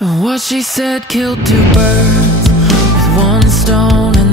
What she said killed two birds with one stone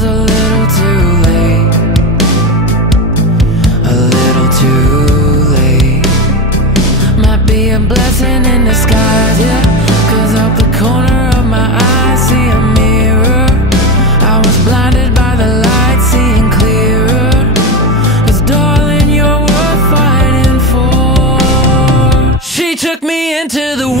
into the wild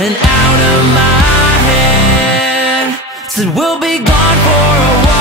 and out of my head. Said we'll be gone for a while.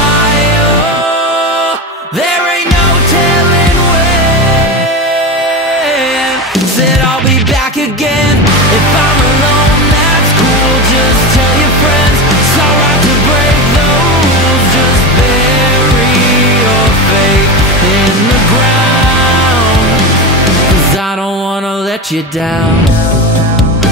let you down.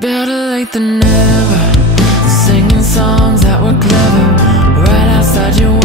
Better late than never Singing songs that were clever Right outside your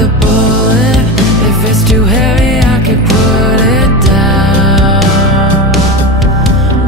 the bullet. If it's too heavy, I could put it down.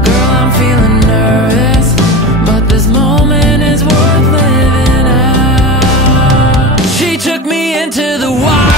Girl, I'm feeling nervous But this moment is worth living out. She took me into the wild.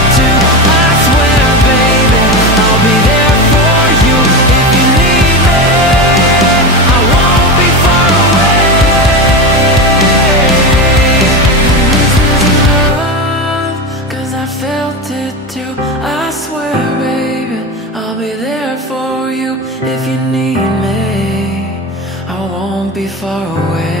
be far away.